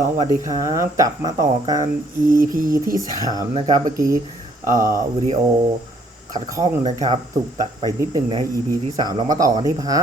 สวัสดีครับกลับมาต่อกัน EP ที่ 3 นะครับ เมื่อกี้วิดีโอขัดข้องนะครับ ถูกตัดไปนิดนึงนะ EP ที่ 3 เรามาต่อกันที่พระ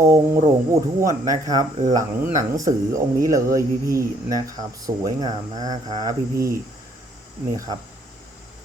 องค์หลวงปู่ทวดนะครับ หลังหนังสือองค์นี้เลยพี่ๆนะครับ สวยงามมากครับพี่ๆนี่ครับ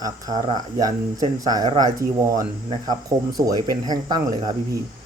อักขระยันเส้นสายรายจีวรนะครับ คมสวยเป็นแท่งตั้งเลยครับพี่ๆ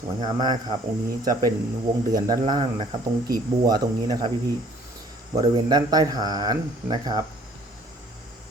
สวยงามมากครับ องค์นี้จะเป็นวงเดือนด้านล่างนะครับ ตรงกีบบัวตรงนี้นะครับพี่ๆบริเวณด้านใต้ฐานนะครับ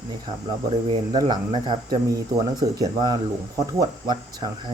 นี่ครับแล้วบริเวณด้านหลังนะครับ จะมีตัวหนังสือเขียนว่าหลวงพ่อทวดวัดช้างให้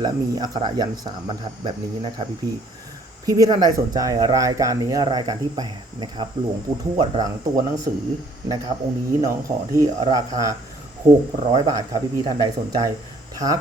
และมีอักขระยันสามบรรทัดแบบนี้นะครับพี่พี่ๆพี่พี่ท่านใดสนใจรายการนี้รายการที่8นะครับหลวงปู่ทวดหลังตัวหนังสือนะครับ องค์นี้น้องขอที่ราคา 600 บาทครับพี่พี่ท่านใดสนใจทัก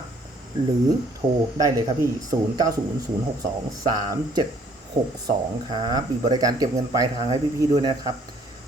หรือโทรได้เลยครับพี่ 0900623762 ครับมีบริการเก็บเงินปลายทางให้พี่ๆด้วยนะครับ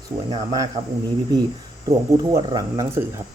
สวยงามมากครับองค์นี้พี่ๆหลวงปู่ทวดหลังหนังสือครับ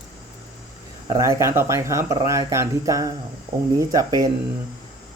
รายการต่อไปครับรายการที่ 9 องค์นี้จะเป็น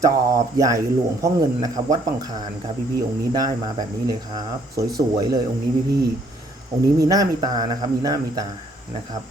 จอบใหญ่หลวงพ่อเงินนะครับ วัดปังคารครับพี่ๆองค์นี้ได้มาแบบนี้เลยครับ สวยๆเลยองค์นี้พี่ๆองค์นี้มีหน้ามีตานะครับ มีหน้ามีตานะครับ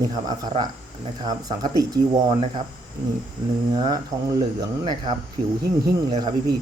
นี่ครับอักขระนะครับ สังคติจีวรนะครับนี่เนื้อทองเหลืองนะครับ ผิวหิ่งหิ่งเลยครับพี่พี่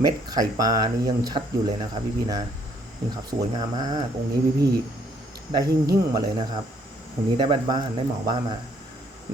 เม็ดไข่ปลานี่ยังชัดอยู่เลยนะครับ พี่พี่นะนี่ครับสวยงามมากองค์นี้พี่พี่ได้หิ่งหิ่งมาเลยนะครับองค์นี้ได้บ้านบ้านๆได้หมอบ้านมา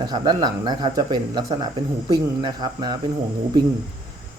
นะครับ ด้านหลังนะครับจะเป็นลักษณะเป็นหูปิ้งนะครับนะเป็นห่วงหูปิ้ง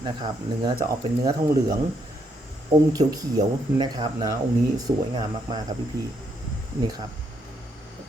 นะครับเนื้อจะออกเป็นเนื้อทองเหลือง อมเขียวๆนะครับนะองค์นี้สวยงามมากๆครับพี่พี่นี่ครับ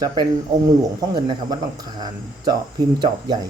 จะเป็นองค์หลวงพ่อเงินนะครับวัดบางคานเจาะพิมพ์จอบใหญ่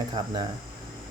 นะครับนะ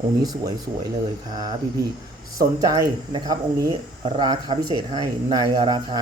องค์นี้สวยสวยๆเลยครับพี่พี่ๆสนใจนะครับ องค์นี้ราคาพิเศษให้ในราคา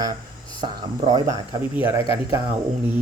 300 บาทครับพี่พี่ๆรายการที่ 9 องค์นี้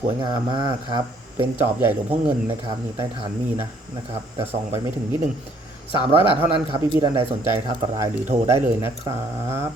สวยงามมากครับ เป็นจอบใหญ่หลวงพ่อเงินนะครับนี่ใต้ฐานมีนะนะครับ แต่ส่องไปไม่ถึงนิดนึง 300 บาทเท่านั้นครับพี่พี่ๆท่านใดสนใจทักไลน์หรือโทรได้เลยนะครับ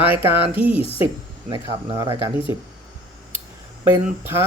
รายการที่ 10นะครับนะรายการที่ 10 เป็นพระ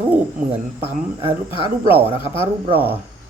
รูปเหมือนปั๊มอ่ารูปพระรูปหล่อนะครับพระรูปหล่อ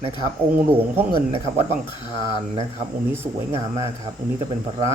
นะครับ องค์หลวงพ่อเงินนะครับ วัดบางคารนะครับ องค์นี้สวยงามมากครับองค์นี้จะเป็นพระ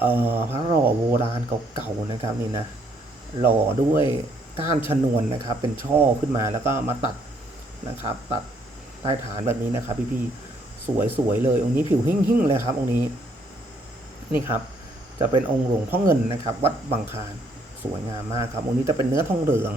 เอ่อพระหล่อโบราณเก่าๆนะครับนี่นะหล่อด้วยก้านชนวนนะครับ เป็นช่อขึ้นมาแล้วก็มาตัดนะครับ ตัดใต้ฐานแบบนี้นะครับ พี่ๆสวยๆเลย องค์นี้ผิวหิ่งๆเลยครับ องค์นี้นี่ครับ จะเป็นองค์หลวงพ่อเงินนะครับ วัดบางคารสวยงามมากครับ องค์นี้จะเป็นเนื้อทองเหลือง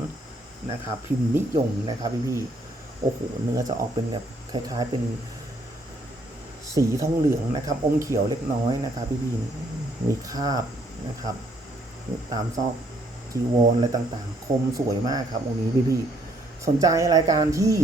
นะครับพิมพ์นิยมนะครับพี่พี่ๆโอ้โหเนื้อจะออกเป็นแบบคล้ายๆเป็นสีทองเหลืองนะครับอมเขียวเล็กน้อยนะครับพี่พี่ๆมีคาบนะครับตามซอกจีวรอะไรต่างๆ คมสวยมากครับองค์นี้พี่พี่ๆสนใจรายการที่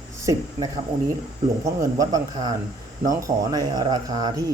10 นะครับองค์นี้หลวงพ่อเงินวัดบางคารน้องขอในราคาที่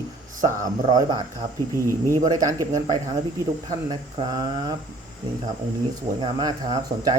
300 บาทครับพี่พี่ๆมีบริการเก็บเงินปลายทางให้พี่พี่ๆทุกท่านนะครับ นี่ครับองค์นี้สวยงามมากครับ สนใจ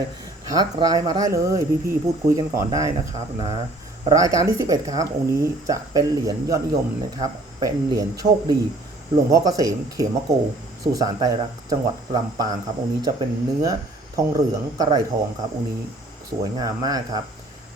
ทักไลน์มาได้เลย พี่ๆพูดคุยกันก่อนได้นะครับนะรายการที่ 11 ครับ องค์นี้จะเป็นเหรียญยอดนิยมนะครับ เป็นเหรียญโชคดี หลวงพ่อเกษมเขมโก สุสานไตรรักจังหวัดลำปางครับ องค์นี้จะเป็นเนื้อทองเหลืองกระไรทองครับ องค์นี้สวยงามมากครับ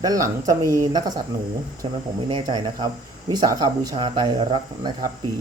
ด้านหลังจะมีนักษัตริย์หนูใช่ไหมผมไม่แน่ใจนะครับ วิสาขาบูชาไตรรักนะครับ ปี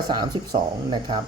2532 นะครับ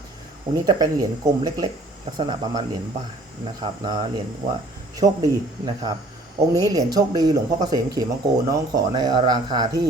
องค์นี้จะเป็นเหรียญกลมเล็ก ลักษณะประมาณเหรียญบาทนะครับนะเหรียญว่าโชคดีนะครับ องค์นี้เหรียญโชคดีหลวงพ่อเกษมเขียมังโกน้องขอในราคาที่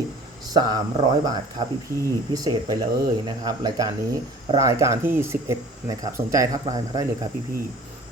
300 บาทครับพี่ๆพิเศษไปเลยนะครับ รายการนี้รายการที่ 11 นะครับ สนใจทักไลน์มาได้เลยครับพี่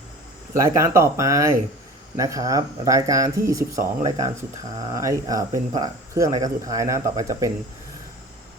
ๆรายการต่อไปนะครับ รายการที่ 12 รายการสุดท้ายอ่าเป็นเครื่องรายการสุดท้ายนะต่อไปจะเป็น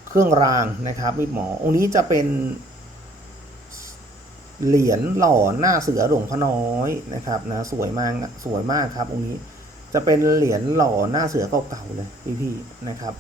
เครื่องรางนะครับมีดหมอองค์นี้จะเป็น เหรียญหล่อหน้าเสือหลวงพ่อน้อยนะครับนะสวยมากสวยมากครับองค์นี้จะเป็นเหรียญหล่อหน้าเสือเก่าๆเลยพี่ๆนะครับ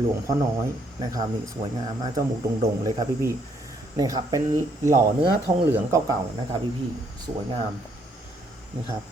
หลวงพ่อน้อยนะครับนี่สวยงามมากเจ้าหมูดงๆเลยครับพี่ๆนี่ครับเป็นหล่อเนื้อทองเหลืองเก่าๆนะครับพี่ๆสวยงามนะครับ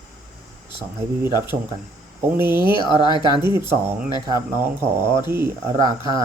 ส่องให้พี่ๆรับชมกันองค์นี้รายการที่ 12นะครับน้องขอที่ราคา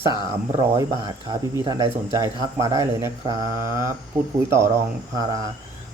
300 บาทครับพี่ๆท่านใดสนใจทักมาได้เลยนะครับ พูดคุยต่อรองพารา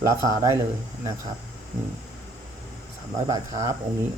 ราคาได้เลยนะครับนี่300บาทครับองค์นี้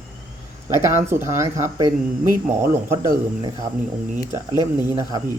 รายการสุดท้ายครับ เป็นมีดหมอหลวงพ่อเดิมนะครับ นี่องค์นี้จะเล่มนี้นะครับพี่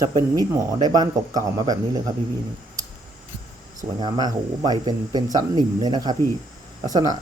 จะเป็นมีดหมอได้บ้านเก่าๆมาแบบนี้เลยครับพี่พี่นี่สวยงามมากโหใบเป็นเป็นสันหนิมเลยนะครับพี่ลักษณะ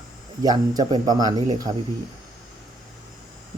ยันจะเป็นประมาณนี้เลยครับพี่พี่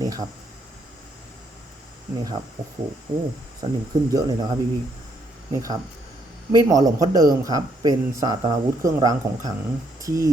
นี่ครับ นี่ครับโอ้โหสนิมขึ้นเยอะเลยนะครับพี่พี่นี่ครับมีดหมอหลงพ่อเดิมครับ เป็นศาสตราวุธเครื่องรางของขลังที่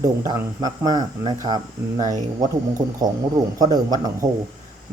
โด่งดังมาก ๆนะครับ ในวัตถุมงคลของหลวงพ่อเดิมวัดหนองโพ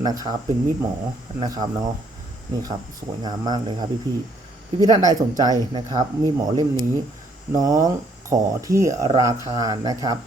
นะครับ เป็นมีดหมอนะครับเนาะนี่ครับสวยงามมากเลยครับพี่พี่พี่พี่ท่านใดสนใจนะครับ มีดหมอเล่มนี้ น้องขอที่ราคานะครับ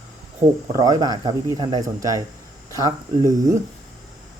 600 บาทครับพี่พี่ท่านใดสนใจ ทักหรือ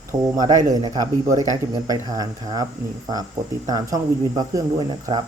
โทรมาได้เลยนะครับมีบริการเก็บเงินปลายทางครับนี่ฝากกดติดตามช่องวินวินพระเครื่องด้วยนะครับ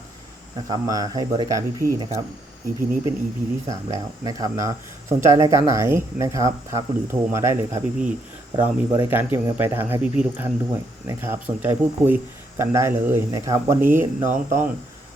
นะครับ มาให้บริการพี่ๆนะครับ EP นี้เป็น EP ที่ 3 แล้วนะครับนะสนใจรายการไหนนะครับทักหรือโทรมาได้เลยครับพี่ๆเรามีบริการเก็บเงินปลายทางให้พี่ๆทุกท่านด้วยนะครับ สนใจพูดคุยกันได้เลยนะครับ วันนี้น้องต้อง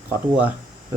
ขอตัว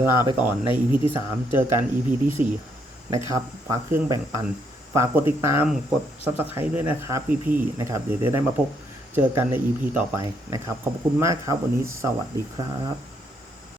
ลาไปก่อนใน EP ที่ 3 เจอกัน EP ที่4นะครับฝากเครื่องแบ่งปัน ฝากกดติดตามกด Subscribe ด้วยนะครับพี่ๆนะครับ เดี๋ยวจะได้มาพบเจอกันใน EP ต่อไปนะครับ ขอบคุณมากครับ วันนี้สวัสดีครับ